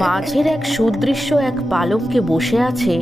মাঝের এক সুদৃশ্য এক পালঙ্কে বসে আছে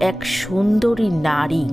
এক সুন্দরী নারী।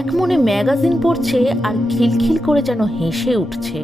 এক মনে ম্যাগাজিন পড়ছে আর খিলখিল করে যেন হেসে উঠছে।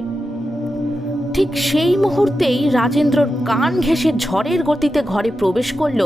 ঠিক সেই মুহূর্তেই রাজেন্দ্রর কান ঘেঁষে ঝড়ের গতিতে ঘরে প্রবেশ করল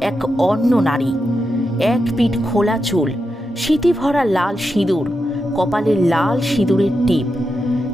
এক অন্য নারী। এক পিঠ খোলা চুল স্মৃতি ভরা লাল সিঁদুর, কপালে লাল সিঁদুরের টিপ।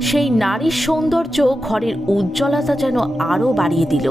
সেই নারীর সৌন্দর্য ঘরের উজ্জ্বলতা যেন আরও বাড়িয়ে দিল।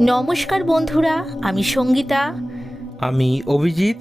নমস্কার বন্ধুরা আমি সঙ্গীতা। আমি অভিজিৎ।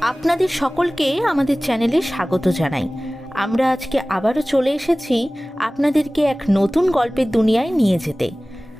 আপনাদের সকলকে আমাদের চ্যানেলে স্বাগত জানাই। আমরা আজকে আবারও চলে এসেছি আপনাদেরকে এক নতুন গল্পের দুনিয়ায় নিয়ে যেতে।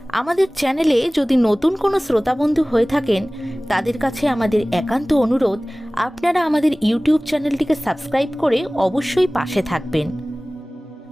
আমাদের চ্যানেলে যদি নতুন কোনো শ্রোতাবন্ধু হয়ে থাকেন তাদের কাছে আমাদের একান্ত অনুরোধ আপনারা আমাদের ইউটিউব চ্যানেলটিকে সাবস্ক্রাইব করে অবশ্যই পাশে থাকবেন।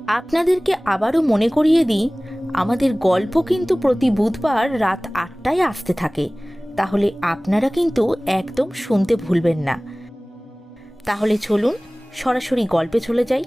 আপনাদেরকে আবারও মনে করিয়ে দিই আমাদের গল্প কিন্তু প্রতি বুধবার রাত আটটায় আসতে থাকে। তাহলে আপনারা কিন্তু একদম শুনতে ভুলবেন না। তাহলে চলুন, সরাসরি গল্পে চলে যাই।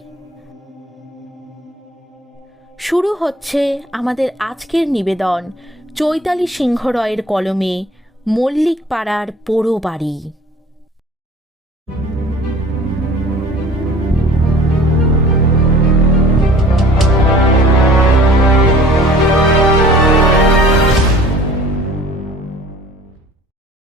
শুরু হচ্ছে আমাদের আজকের নিবেদন চৈতালি সিংহ রয়ের কলমে মল্লিক পাড়ার পোড়ো বাড়ি।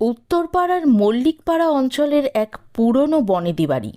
উত্তরপাড়ার মল্লিকপাড়া অঞ্চলের এক পুরনো বনেদি বাড়ি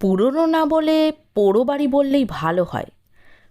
পুরনো না বলে পোড়ো বাড়ি বললেই ভালো হয়।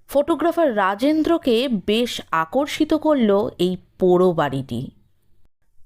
ফটোগ্রাফার রাজেন্দ্রকে বেশ আকর্ষিত করল এই পোড়ো বাড়িটি।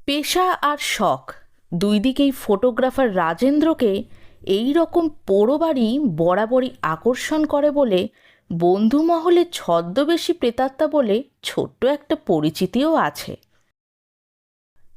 পেশা আর শখ, দুই দিকেই ফটোগ্রাফার রাজেন্দ্রকে এই রকম পোড়ো বাড়ি বরাবরই আকর্ষণ করে বলে বন্ধু মহলে ছদ্মবেশী প্রেতাত্মা বলে ছোট্ট একটা পরিচিতিও আছে।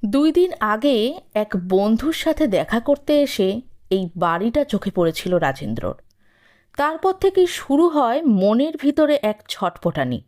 দুই দিন আগে এক বন্ধুর সাথে দেখা করতে এসে এই বাড়িটা চোখে পড়েছিল রাজেন্দ্রর। তারপর থেকেই শুরু হয় মনের ভিতরে এক ছটপটানি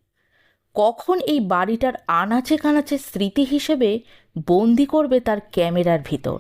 কখন এই বাড়িটার আনাচে কানাচে স্মৃতি হিসেবে বন্দি করবে তার ক্যামেরার ভিতর।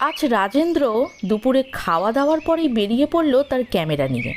আজ রাজেন্দ্র দুপুরে খাওয়া দাওয়ার পরেই বেরিয়ে পড়ল তার ক্যামেরা নিয়ে।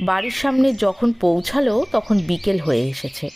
বাড়ির সামনে যখন পৌঁছালো তখন বিকেল হয়ে এসেছে।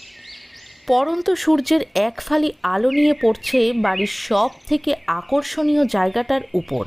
পরন্ত সূর্যের এক ফালি আলো নিয়ে পড়ছে বাড়ির সব থেকে আকর্ষণীয় জায়গাটার উপর,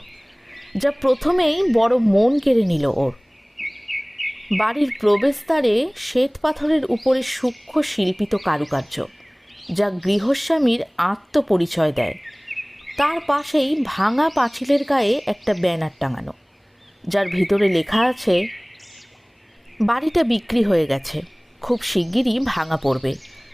যা প্রথমেই বড় মন কেড়ে নিল ওর। বাড়ির প্রবেশদ্বারে শ্বেত পাথরের উপরে সূক্ষ্ম শিল্পিত কারুকার্য, যা গৃহস্বামীর আত্মপরিচয় দেয়। তার পাশেই ভাঙা পাঁচিলের গায়ে একটা ব্যানার টাঙানো, যার ভিতরে লেখা আছে, বাড়িটা বিক্রি হয়ে গেছে, খুব শিগগিরই ভাঙা পড়বে।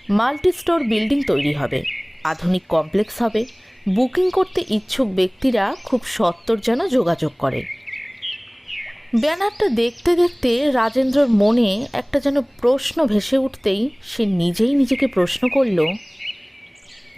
মাল্টি স্টোর বিল্ডিং তৈরি হবে। আধুনিক কমপ্লেক্স হবে। বুকিং করতে ইচ্ছুক ব্যক্তিরা খুব সত্তর যেন যোগাযোগ করে। ব্যানারটা দেখতে দেখতে রাজেন্দ্রর মনে একটা যেন প্রশ্ন ভেসে উঠতেই সে নিজেই নিজেকে প্রশ্ন করল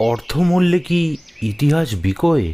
অর্থমূল্যে কি ইতিহাস বিকোয়?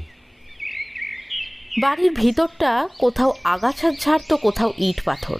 বাড়ির ভিতরটা কোথাও আগাছার ঝাড় তো কোথাও ইট পাথর।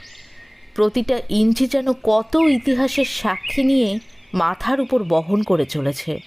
প্রতিটা ইঞ্চি যেন কত ইতিহাসের সাক্ষী নিয়ে মাথার উপর বহন করে চলেছে।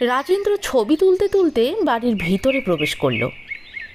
রাজেন্দ্র ছবি তুলতে তুলতে বাড়ির ভিতরে প্রবেশ করল।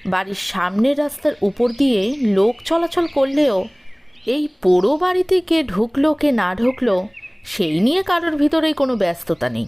বাড়ির সামনের রাস্তার উপর দিয়ে লোক চলাচল করলেও এই পোড়ো বাড়িতে কে ঢুকলো, কে না ঢুকলো, সেই নিয়ে কারোর ভিতরেই কোনো ব্যস্ততা নেই।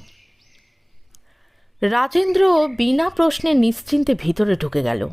রাজেন্দ্র বিনা প্রশ্নে নিশ্চিন্তে ভিতরে ঢুকে গেল।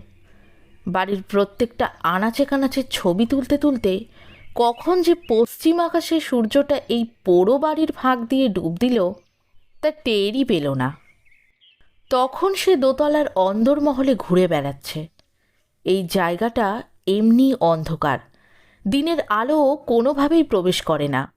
বাড়ির প্রত্যেকটা আনাচে কানাচে ছবি তুলতে তুলতে কখন যে পশ্চিম আকাশে সূর্যটা এই পোড়ো বাড়ির ফাঁক দিয়ে ডুব দিল, তা টেরই পেল না। তখন সে দোতলার অন্দরমহলে ঘুরে বেড়াচ্ছে। এই জায়গাটা এমনি অন্ধকার, দিনের আলো কোনোভাবেই প্রবেশ করে না।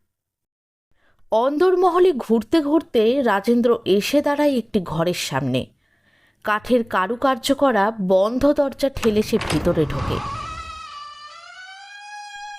অন্দরমহলে ঘুরতে ঘুরতে রাজেন্দ্র এসে দাঁড়ায় একটি ঘরের সামনে। কাঠের কারুকার্য করা বন্ধ দরজা ঠেলে সে ভিতরে ঢোকে।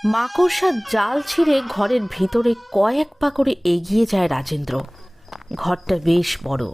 মাকড়সার জাল ছিঁড়ে ঘরের ভিতরে কয়েক পা করে এগিয়ে যায় রাজেন্দ্র। ঘরটা বেশ বড়।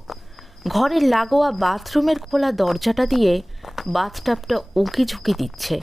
ঘরের লাগোয়া বাথরুমের খোলা দরজাটা দিয়ে বাথটাবটা উকি ঝুঁকি দিচ্ছে।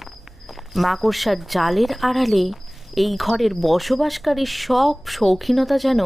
মাকড়সার জালের আড়ালে এই ঘরের বসবাসকারী সব শৌখিনতা যেন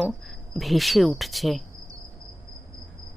ভেসে উঠছে।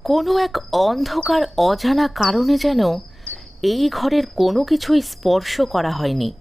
কোনো এক অন্ধকার, অজানা কারণে যেন এই ঘরের কোনো কিছুই স্পর্শ করা হয়নি।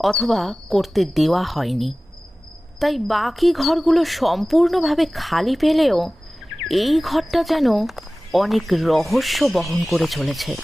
অথবা করতে দেওয়া হয়নি। তাই বাকি ঘরগুলো সম্পূর্ণভাবে খালি পেলেও এই ঘরটা যেন অনেক রহস্য বহন করে চলেছে।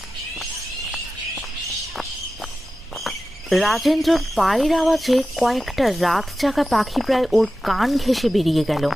রাজেন্দ্রর পায়ের আওয়াজে কয়েকটা রাত চাকা পাখি প্রায় ওর কান ঘেঁষে বেরিয়ে গেল।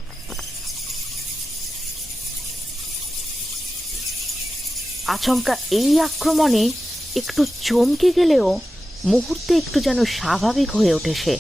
আচমকা এই আক্রমণে একটু চমকে গেলেও মুহূর্তে একটু যেন স্বাভাবিক হয়ে ওঠে সে।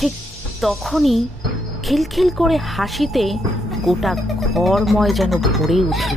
ঠিক তখনই খিলখিল করে হাসিতে গোটা ঘরময় যেন ভরে উঠল।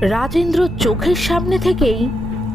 রাজেন্দ্র চোখের সামনে থেকেই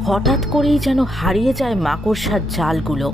হঠাৎ করেই যেন হারিয়ে যায় মাকড়সার জালগুলো।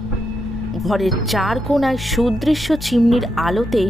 ঘরের চার কোণায় সুদৃশ্য চিমনির আলোতে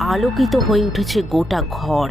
আলোকিত হয়ে উঠেছে গোটা ঘর।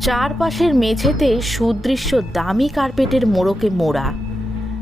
চারপাশের মেঝেতে সুদৃশ্য দামি কার্পেটের মোড়কে মোড়া।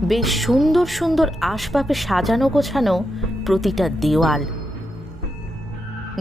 বেশ সুন্দর সুন্দর আসবাবে সাজানো গোছানো প্রতিটা দেওয়াল।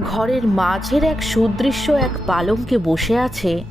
ঘরের মাঝের এক সুদৃশ্য এক পালঙ্কে বসে আছে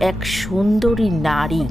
এক সুন্দরী নারী।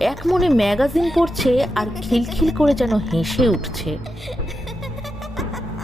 এক মনে ম্যাগাজিন পড়ছে আর খিলখিল করে যেন হেসে উঠছে।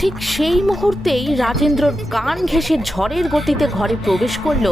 ঠিক সেই মুহূর্তেই রাজেন্দ্রর কান ঘেঁষে ঝড়ের গতিতে ঘরে প্রবেশ করল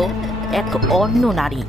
এক অন্য নারী।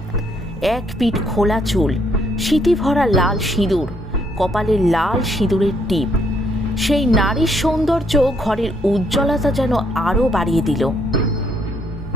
এক পিঠ খোলা চুল, সিটি ভরা লাল সিঁদুর, কপালে লাল সিঁদুরের টিপ। সেই নারীর সৌন্দর্য ঘরের উজ্জ্বলতা যেন আরও বাড়িয়ে দিল।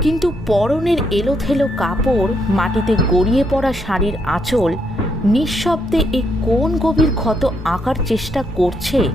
কিন্তু পরনের এলোথেলো কাপড়, মাটিতে গড়িয়ে পড়া শাড়ির আঁচল, নিঃশব্দে এ কোন গভীর ক্ষত আঁকার চেষ্টা করছে?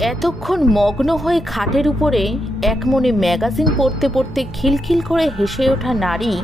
এতক্ষণ মগ্ন হয়ে খাটের উপরে এক মনে ম্যাগাজিন পড়তে পড়তে খিলখিল করে হেসে ওঠা নারী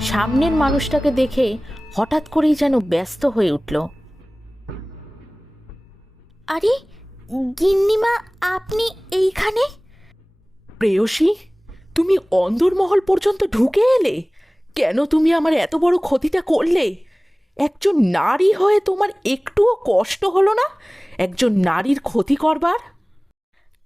সামনের মানুষটাকে দেখে হঠাৎ করেই যেন ব্যস্ত হয়ে উঠল। আরে গিন্নিমা আপনি এইখানে? প্রেয়সী তুমি অন্দরমহল পর্যন্ত ঢুকে এলে? কেন তুমি আমার এত বড় ক্ষতিটা করলে? একজন নারী হয়ে তোমার একটুও কষ্ট হলো না? একজন নারীর ক্ষতি করবার?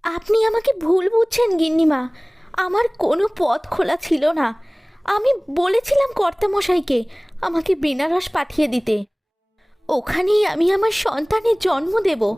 আপনি আমাকে ভুল বুঝছেন গিন্নিমা। আমার কোনো পথ খোলা ছিল না। আমি বলেছিলাম কর্তামশাইকে আমাকে বেনারস পাঠিয়ে দিতে। ওখানেই আমি আমার সন্তানের জন্ম দেব।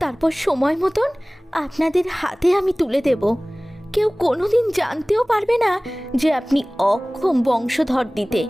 তারপর সময় মতন আপনাদের হাতে আমি তুলে দেব। কেউ কোনোদিন জানতেও পারবে না যে আপনি অক্ষম বংশধর দিতে।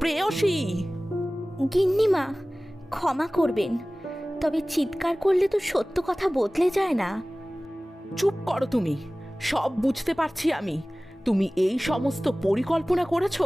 প্রেয়সী! গিন্নিমা ক্ষমা করবেন। তবে চিৎকার করলে তো সত্য কথা বদলে যায় না। চুপ করো তুমি সব বুঝতে পারছি আমি। তুমি এই সমস্ত পরিকল্পনা করেছ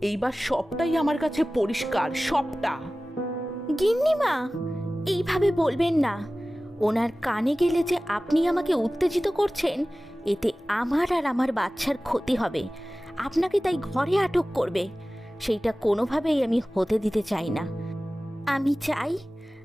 এইবার সবটাই আমার কাছে পরিষ্কার সবটা। গিন্নিমা এইভাবে বলবেন না। ওনার কানে গেলে যে আপনি আমাকে উত্তেজিত করছেন এতে আমার আর আমার বাচ্চার ক্ষতি হবে। আপনাকে তাই ঘরে আটক করবে। সেইটা কোনোভাবেই আমি হতে দিতে চাই না। আমি চাই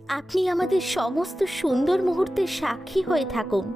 আপনি আমাদের সমস্ত সুন্দর মুহূর্তের সাক্ষী হয়ে থাকুন।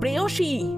প্রেয়সী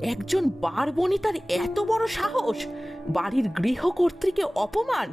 একজন বারবনিতার এত বড় সাহস। বাড়ির গৃহকর্ত্রীকে অপমান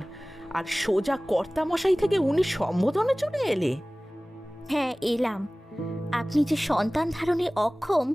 আর সোজা কর্তামশাই থেকে উনি সম্বোধনে চলে এলে। হ্যাঁ এলাম। আপনি যে সন্তান ধারণে অক্ষম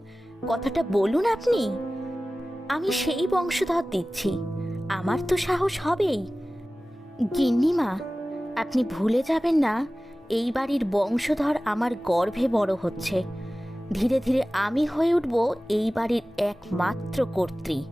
কথাটা বলুন আপনি। আমি সেই বংশধর দিচ্ছি। আমার তো সাহস হবেই। গিন্নিমা আপনি ভুলে যাবেন না এই বাড়ির বংশধর আমার গর্ভে বড় হচ্ছে। ধীরে ধীরে আমি হয়ে উঠব এই বাড়ির একমাত্র কর্ত্রী।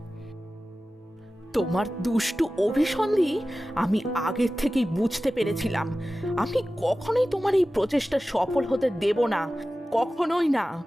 তোমার দুষ্টু অভিসন্ধি আমি আগের থেকেই বুঝতে পেরেছিলাম। আমি কখনোই তোমার এই প্রচেষ্টা সফল হতে দেব না কখনোই না।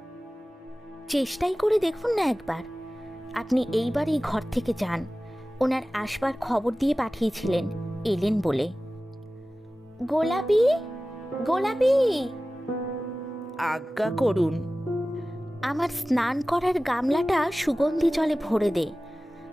চেষ্টাই করে দেখুন না একবার। আপনি এইবারই ঘর থেকে যান। ওনার আসবার খবর দিয়ে পাঠিয়েছিলেন। এলেন বলে গোলাপি গোলাপি! আজ্ঞা করুন। আমার স্নান করার গামলাটা সুগন্ধি জলে ভরে দে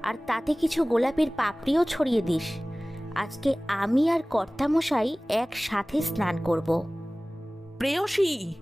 আর তাতে কিছু গোলাপের পাপড়িও ছড়িয়ে দিস। আজকে আমি আর কর্তামশাই একসাথে স্নান করব। প্রেয়সী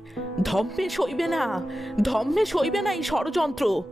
ধম্মে সইবে না ধম্মে সইবে না এই ষড়যন্ত্র।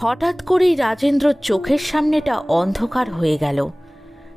হঠাৎ করেই রাজেন্দ্র চোখের সামনেটা অন্ধকার হয়ে গেল।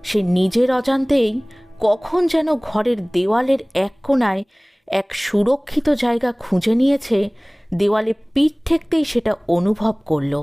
সে নিজের অজান্তেই কখন যেন ঘরের দেওয়ালের এক কোণায় এক সুরক্ষিত জায়গা খুঁজে নিয়েছে, দেওয়ালে পিঠ ঠেকতেই সেটা অনুভব করল।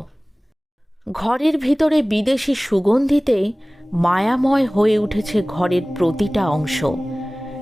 ঘরের ভিতরে বিদেশি সুগন্ধিতে মায়াময় হয়ে উঠেছে ঘরের প্রতিটা অংশ।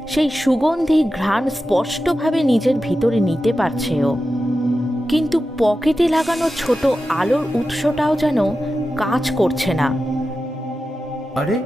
সেই সুগন্ধি ঘ্রাণ স্পষ্টভাবে নিজের ভিতরে নিতে পারছে ও কিন্তু পকেটে লাগানো ছোট আলোর উৎসটাও যেন কাজ করছে না। আরে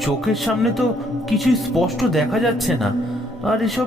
চোখের সামনে তো কিছুই স্পষ্ট দেখা যাচ্ছে না। আর এসব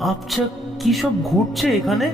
আবছা কি সব ঘটছে এখানে?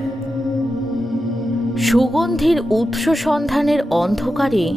সুগন্ধির উৎস সন্ধানের অন্ধকারে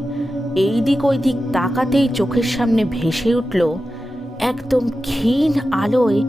এই দিক ওই দিক তাকাতেই চোখের সামনে ভেসে উঠল একদম ক্ষীণ আলোয়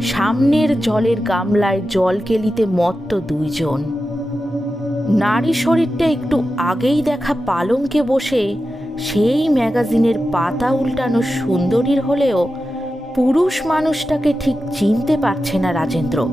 সামনের জলের গামলায় জল কেলিতে মত্ত দুইজন। নারী শরীরটা একটু আগেই দেখা পালঙ্কে বসে সেই ম্যাগাজিনের পাতা উল্টানো সুন্দরীর হলেও পুরুষ মানুষটাকে ঠিক চিনতে পারছে না রাজেন্দ্র।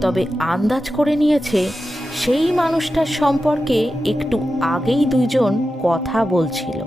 তবে আন্দাজ করে নিয়েছে সেই মানুষটার সম্পর্কে একটু আগেই দুইজন কথা বলছিল।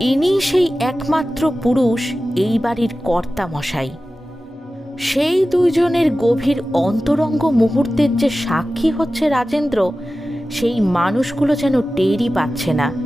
ইনি সেই একমাত্র পুরুষ এই বাড়ির কর্তা মশাই সেই দুইজনের গভীর অন্তরঙ্গ মুহূর্তের যে সাক্ষী হচ্ছে রাজেন্দ্র, সেই মানুষগুলো যেন টেরই পাচ্ছে না।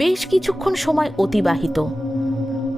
বেশ কিছুক্ষণ সময় অতিবাহিত।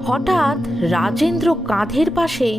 হঠাৎ রাজেন্দ্র কাঁধের পাশে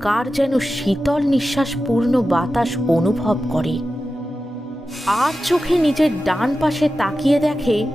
কার যেন শীতল নিঃশ্বাসপূর্ণ বাতাস অনুভব করে। আর চোখে নিজের ডান পাশে তাকিয়ে দেখে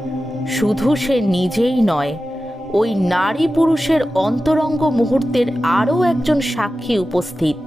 শুধু সে নিজেই নয়, ওই নারী পুরুষের অন্তরঙ্গ মুহূর্তের আরও একজন সাক্ষী উপস্থিত।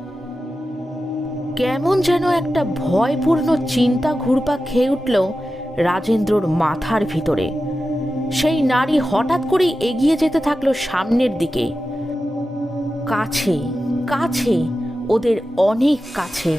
কেমন যেন একটা ভয়পূর্ণ চিন্তা ঘুরপাক খেয়ে উঠল রাজেন্দ্রর মাথার ভিতরে। সেই নারী হঠাৎ করেই এগিয়ে যেতে থাকল সামনের দিকে। কাছে কাছে ওদের অনেক কাছে।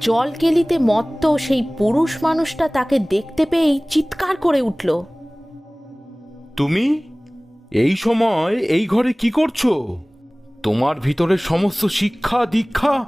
জলকেলিতে মত্ত সেই পুরুষ মানুষটা তাকে দেখতে পেয়েই চিৎকার করে উঠল। তুমি? এই সময় এই ঘরে কি করছ? তোমার ভিতরে সমস্ত শিক্ষা দীক্ষা?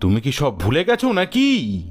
তুমি কি সব ভুলে গেছো নাকি?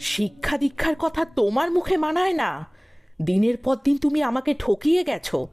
শিক্ষা দীক্ষার কথা তোমার মুখে মানায় না। দিনের পর দিন তুমি আমাকে ঠকিয়ে গেছো।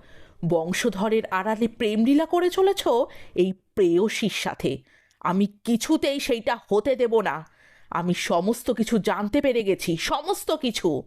বংশধরের আড়ালে প্রেমলীলা করে চলেছ এই প্রেয়সীর সাথে। আমি কিছুতেই সেইটা হতে দেব না। আমি সমস্ত কিছু জানতে পেরে গেছি, সমস্ত কিছু।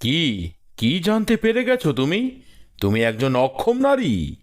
কি? কি জানতে পেরে গেছো তুমি? তুমি একজন অক্ষম নারী।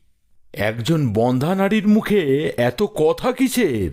একজন বন্ধা নারীর মুখে এত কথা কিসের?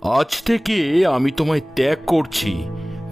আজ থেকে আমি তোমায় ত্যাগ করছি।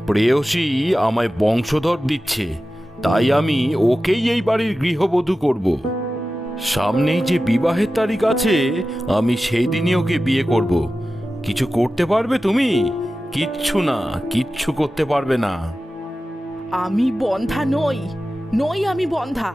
প্রেয়সী আমায় বংশধর দিচ্ছে। তাই আমি ওকেই এই বাড়ির গৃহবধূ করব। সামনেই যে বিবাহের তারিখ আছে, আমি সেই দিনই ওকে বিয়ে করব। কিছু করতে পারবে তুমি? কিচ্ছু না, কিচ্ছু করতে পারবে না। আমি বন্ধা নই নই আমি বন্ধা।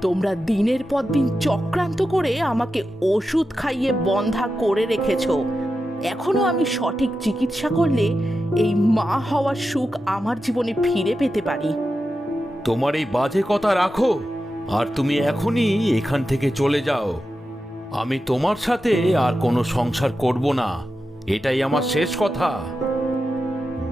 তোমরা দিনের পর দিন চক্রান্ত করে আমাকে ওষুধ খাইয়ে বন্ধা করে রেখেছ। এখনও আমি সঠিক চিকিৎসা করলে এই মা হওয়ার সুখ আমার জীবনে ফিরে পেতে পারি। তোমার এই বাজে কথা রাখো, আর তুমি এখনই এখান থেকে চলে যাও। আমি তোমার সাথে আর কোনো সংসার করব না, এটাই আমার শেষ কথা।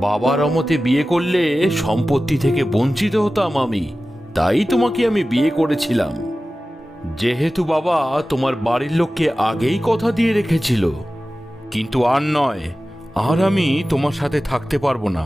বাবার অমতে বিয়ে করলে সম্পত্তি থেকে বঞ্চিত হতাম আমি, তাই তোমাকে আমি বিয়ে করেছিলাম। যেহেতু বাবা তোমার বাড়ির লোককে আগেই কথা দিয়ে রেখেছিল, কিন্তু আর নয়, আর আমি তোমার সাথে থাকতে পারব না।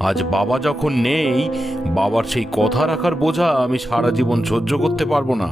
আজ বাবা যখন নেই বাবার সেই কথা রাখার বোঝা আমি সারা জীবন সহ্য করতে পারব না।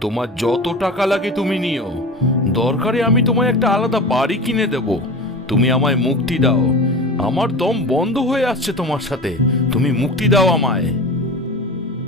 তোমার যত টাকা লাগে তুমি নিও। দরকারে আমি তোমায় একটা আলাদা বাড়ি কিনে দেব। তুমি আমায় মুক্তি দাও। আমার দম বন্ধ হয়ে আসছে তোমার সাথে। তুমি মুক্তি দাও আমায়।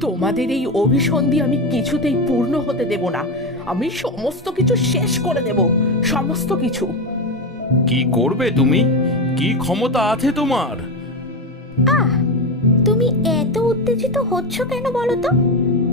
তোমাদের এই অভিসন্ধি আমি কিছুতেই পূর্ণ হতে দেব না। আমি সমস্ত কিছু শেষ করে দেব। সমস্ত কিছু। কি করবে তুমি? কি ক্ষমতা আছে তোমার? আহ, তুমি এত উত্তেজিত হচ্ছ কেন বলো তো?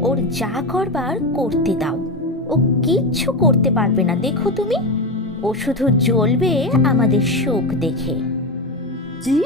ওর যা করবার করতে দাও। ও কিচ্ছু করতে পারবে না, দেখো তুমি। ও শুধু জ্বলবে আমাদের সুখ দেখে। কি?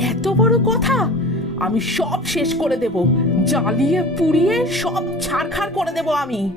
এত বড় কথা? আমি সব শেষ করে দেব। জ্বালিয়ে পুড়িয়ে সব ছাড়খাড় করে দেব আমি।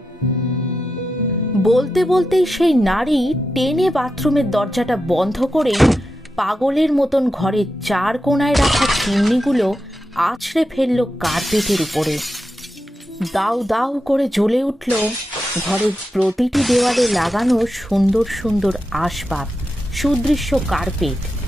বলতে বলতেই সেই নারী টেনে বাথরুমের দরজাটা বন্ধ করে পাগলের মতন ঘরের চার কোনায় রাখা চিমনিগুলো আছড়ে ফেলল কার্পেটের উপরে। দাউ দাউ করে জ্বলে উঠল ঘরের প্রতিটি দেওয়ালে লাগানো সুন্দর সুন্দর আসবাব, সুদৃশ্য কার্পেট।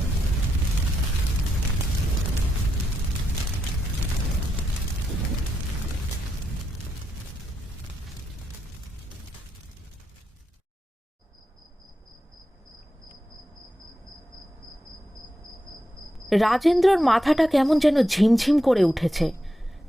রাজেন্দ্রর মাথাটা কেমন যেন ঝিমঝিম করে উঠেছে।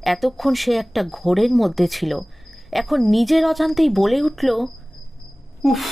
এতক্ষণ সে একটা ঘোরের মধ্যে ছিল। এখন নিজের অজান্তেই বলে উঠল উফ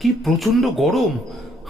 কি প্রচণ্ড গরম।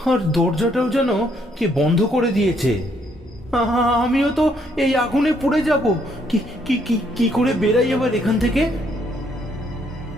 আর দরজাটাও যেন কে বন্ধ করে দিয়েছে। আমিও তো এই আগুনে পুড়ে যাব। কি কি কি কি করে বেরাই এবার এখান থেকে?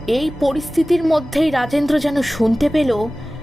এই পরিস্থিতির মধ্যেই রাজেন্দ্র যেন শুনতে পেল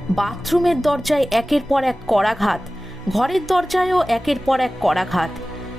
বাথরুমের দরজায় একের পর এক করাঘাত ঘরের দরজায়ও একের পর এক করাঘাত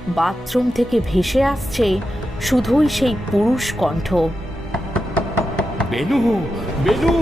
বাথরুম থেকে ভেসে আসছে শুধুই সেই পুরুষ কণ্ঠ। বেনু বেনু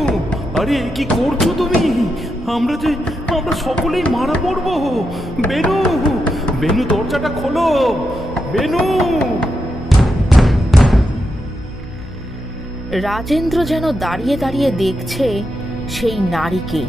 আরে কি করছ তুমি? আমরা যে আমরা সকলেই মারা পড়ব বেনু বেনু দরজাটা খোলো। বেনু! রাজেন্দ্র যেন দাঁড়িয়ে দাঁড়িয়ে দেখছে সেই নারীকে।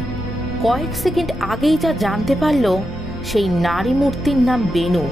কয়েক সেকেন্ড আগেই যা জানতে পারল সেই নারী মূর্তির নাম বেনু।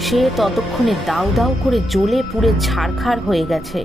সে ততক্ষণে দাউ দাউ করে জ্বলে পুড়ে ছারখার হয়ে গেছে।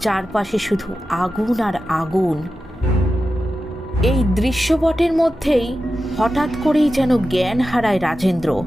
চারপাশে শুধু আগুন আর আগুন। এই দৃশ্যপটের মধ্যেই হঠাৎ করেই যেন জ্ঞান হারায় রাজেন্দ্র।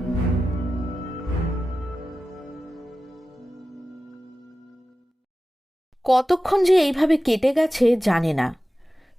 কতক্ষণ যে এইভাবে কেটে গেছে জানে না।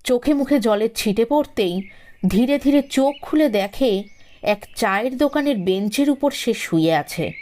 চোখে মুখে জলের ছিটে পড়তেই ধীরে ধীরে চোখ খুলে দেখে এক চায়ের দোকানের বেঞ্চের উপর সে শুয়ে আছে।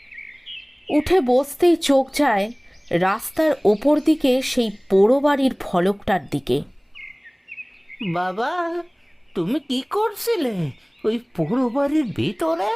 উঠে বসতেই চোখ যায় রাস্তার ওপর দিকে সেই পোড়ো বাড়ির ফলকটার দিকে। বাবা, তুমি কি করছিলে ওই পুরো বাড়ির ভিতরে?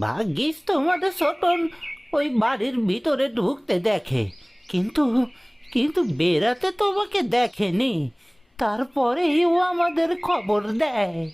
ভাগ্যিস তোমাদের সটন ওই বাড়ির ভিতরে ঢুকতে দেখে। কিন্তু কিন্তু বেরাতে তোমাকে দেখেনি। তারপরেই ও আমাদের খবর দেয়।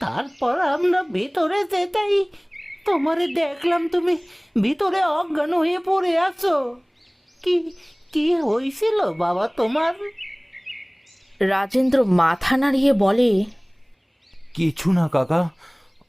তারপর আমরা ভিতরে যেতেই তোমারে দেখলাম তুমি ভিতরে অজ্ঞান হয়ে পড়ে আছো। কি কি হয়েছিল বাবা তোমার? রাজেন্দ্র মাথা নাড়িয়ে বলে কিছু না কাকা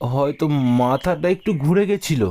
হয়তো মাথাটা একটু ঘুরে গেছিল।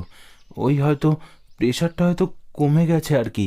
ওই হয়তো প্রেশারটা হয়তো কমে গেছে আর কি।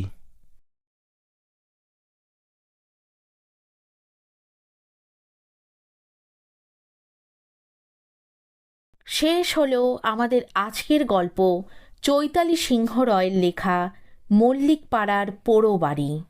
শেষ হলো আমাদের আজকের গল্প, চৈতালি সিংহ রয়ের লেখা মল্লিক পাড়ার পোড়ো বাড়ি।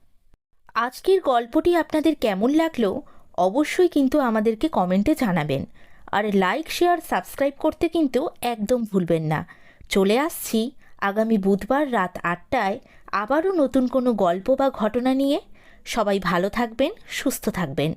আজকের গল্পটি আপনাদের কেমন লাগল অবশ্যই কিন্তু আমাদেরকে কমেন্টে জানাবেন। আর লাইক, শেয়ার, সাবস্ক্রাইব করতে কিন্তু একদম ভুলবেন না। চলে আসছি আগামী বুধবার রাত আটটায় আবারও নতুন কোনো গল্প বা ঘটনা নিয়ে। সবাই ভালো থাকবেন, সুস্থ থাকবেন।